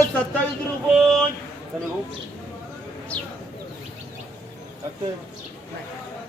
रुपये सत्तावीस रुपये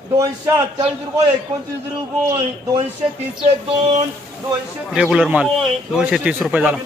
दोनशे अठ्ठावीस रुपये एकोणतीस रुपये दोनशे तीस एक दोन दोनशे Regular माल. दोनशे तीस रुपये झाला.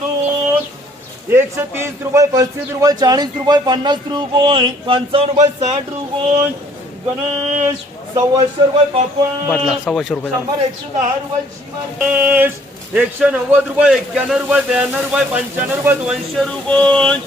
एकशे तीस रुपये पस्तीस रुपये चाळीस रुपये पन्नास रुपये पंचावन्न रुपये साठ रुपये गणेश सव्वाशे रुपये पापड बदला सव्वाशे रुपये शंभर एकशे दहा रुपये एकशे नव्वद रुपये एक्क्याण्णव रुपये ब्याण्णव रुपये पंच्याण्णव रुपये दोनशे रुपये.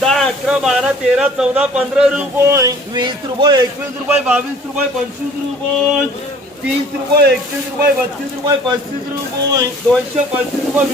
दहा अकरा बारा तेरा चौदा पंधरा रुपये. वीस रुपये एकवीस रुपये बावीस रुपये पंचवीस रुपये. तीस रुपये एकतीस रुपये बत्तीस रुपये पस्तीस रुपये. दोनशे पस्तीस रुपये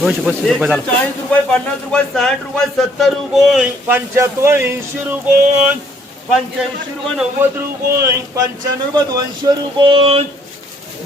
दोनशे पस्तीस रुपये चाळीस रुपये पन्नास रुपये साठ रुपये सत्तर रुपये. पंच्याहत्तर ऐंशी रुपये. पंच्याऐंशी रुपये नव्वद रुपये. पंच्याण्णव रुपये दोनशे रुपये.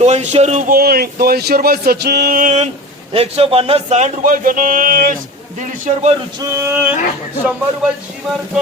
दोनशे रुपये दोनशे रुपये सचिन एकशे पन्नास साठ रुपये गणेश दीडशे रुपये रुचिन शंभर रुपये शिमार्क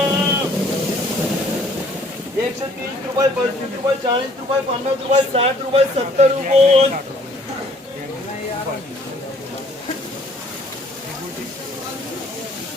एकशे तीस रुपये पस्तीस रुपये चाळीस रुपये पन्नास रुपये साठ रुपये सत्तर रुपये.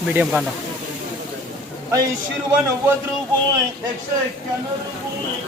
मीडियम कांदा. ऐंशी रुपये नव्वद रुपये एकशे एक्क्याण्णव रुपये एकशे एक्क्याण्णव रुपये.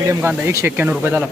मीडियम कांदा एकशे एक्क्याण्णव रुपये झाला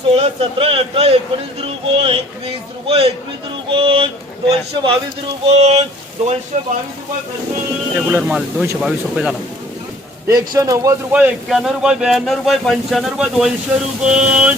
सोळा सतरा अठरा एकोणीस रुपये वीस रुपये एकवीस रुपये दोनशे बावीस रुपये दोनशे बावीस रुपये. रेग्युलर माल दोनशे बावीस रुपये झाला एकशे नव्वद रुपये एक्क्याण्णव रुपये ब्याण्णव रुपये पंच्याण्णव रुपये दोनशे रुपये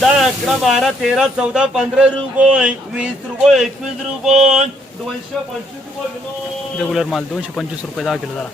दहा अकरा बारा तेरा चौदा पंधरा रुपये वीस रुपये एकवीस रुपये दोनशे पंचवीस रुपये. रेग्युलर माल दोनशे पंचवीस रुपये दहा किलो झाला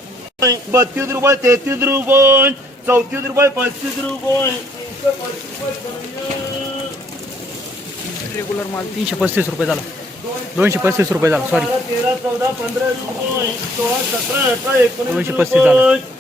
बत्तीस रुपये तेहतीस रुपये चौतीस रुपये पस्तीस रुपये तीनशे पस्तीस रुपये रेग्युलर माल तीनशे पस्तीस रुपये झाला दोनशे पस्तीस रुपये झाला सॉरी बारा, तेरा चौदा पंधरा रुपये सोळा सतरा अठरा एकोणीस दोनशे पस्तीस झालं. रुपये.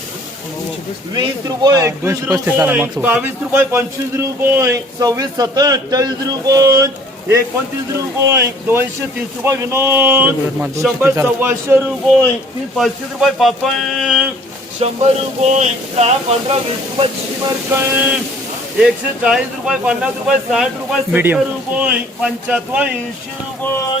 वीस रुपये हा, एकवीस दोनशे पस्तीस झालं रुपये मागचं वर्ष. बावीस रुपये पंचवीस रुपये सव्वीस सतरा अठ्ठावीस रुपये एकोणतीस रुपये दोनशे तीस रुपये विनोद शंभर. सव्वाशे रुपये तीस पस्तीस रुपये पापड शंभर रुपये दहा पंधरा वीस रुपये शिमरकण एकशे चाळीस रुपये पन्नास रुपये साठ रुपये. सत्तर रुपये पंच्याहत्तर ऐंशी रुपये.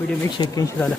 मीडियम एकशे एक्क्याऐंशी झाला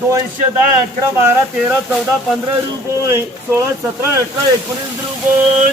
दोनशे दहा अकरा बारा तेरा चौदा पंधरा रुपये सोळा सतरा अठरा एकोणीस रुपये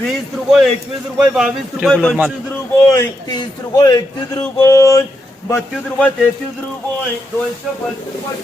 वीस रुपये एकवीस रुपये बावीस रुपये. पंचवीस रुपये तीस रुपये एकतीस रुपये बत्तीस रुपये तेहतीस रुपये दोनशे पस्तीस रुपये.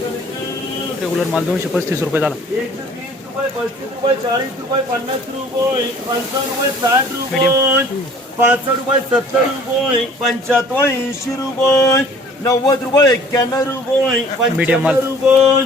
रेग्युलर माल दोनशे पस्तीस रुपये झाला एकशे तीस रुपये पस्तीस रुपये चाळीस रुपये पन्नास रुपये पंचावन्न रुपये साठ रुपये. पासष्ट रुपये सत्तर रुपये पंच्याहत्तर ऐंशी रुपये नव्वद रुपये एक्क्याण्णव रुपये Medium माल. पंच्याण्णव रुपये.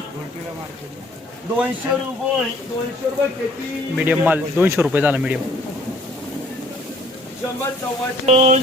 दोनशे रुपये दोनशे रुपये किती. मीडियम माल. दोनशे रुपये झाला मीडियम शंभर सव्वाशे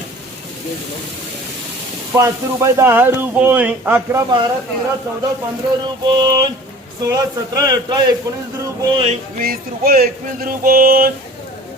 पाच रुपये दहा रुपये. अकरा बारा तेरा चौदा पंधरा रुपये. सोळा सतरा अठरा एकोणीस रुपये. वीस रुपये एकवीस रुपये.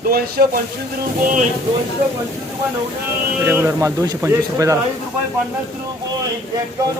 दोनशे पंचवीस रुपये. दोनशे पंचवीस रुपये रेग्युलर माल दोनशे पंचवीस रुपये झाला चाळीस रुपये पन्नास रुपये.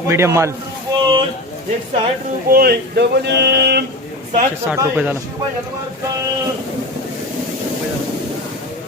Medium माल. रुपये. एक साठ रुपये. डबल एम साठ एकशे साठ रुपये झाला.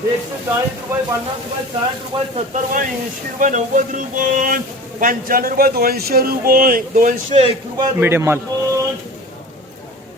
एकशे चाळीस रुपये पन्नास रुपये साठ रुपये सत्तर रुपये ऐंशी रुपये नव्वद रुपये. पंच्याण्णव रुपये दोनशे रुपये. दोनशे एक रुपये Medium माल.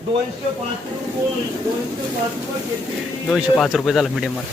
दोनशे पाच रुपये दोनशे पाच रुपये किती दोनशे पाच रुपये झाला मीडियम माल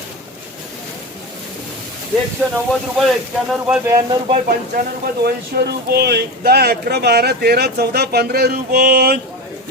एकशे नव्वद रुपये एक्क्याण्णव रुपये ब्याण्णव रुपये पंच्याण्णव रुपये दोनशे रुपये. दहा अकरा बारा तेरा चौदा पंधरा रुपये.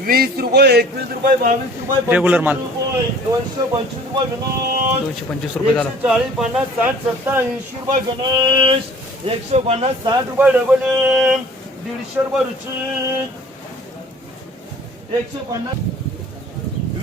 वीस रुपये एकवीस रुपये बावीस रुपये Regular माल. रुपये. दोनशे पंचवीस रुपये विनोद. दोनशे पंचवीस रुपये झाला. चाळीस पन्नास साठ सत्तर ऐंशी रुपये गणेश एकशे पन्नास साठ रुपये डबल एम दीडशे रुपये रुचित एकशे पन्नास.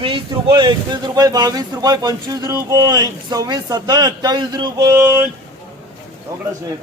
वीस रुपये एकवीस रुपये बावीस रुपये पंचवीस रुपये सव्वीस सत्तर अठ्ठावीस रुपये. रोकडा शेठ.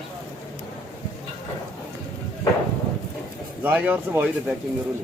जागेवरच भाऊ इथे पॅकिंग करून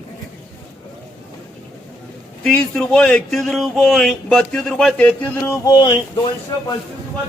तीस रुपये एकतीस रुपये बत्तीस रुपये तेहतीस रुपये दोनशे पस्तीस रुपये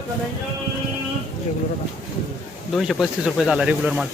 दोनशे पस्तीस रुपये झाला रेग्युलर माल.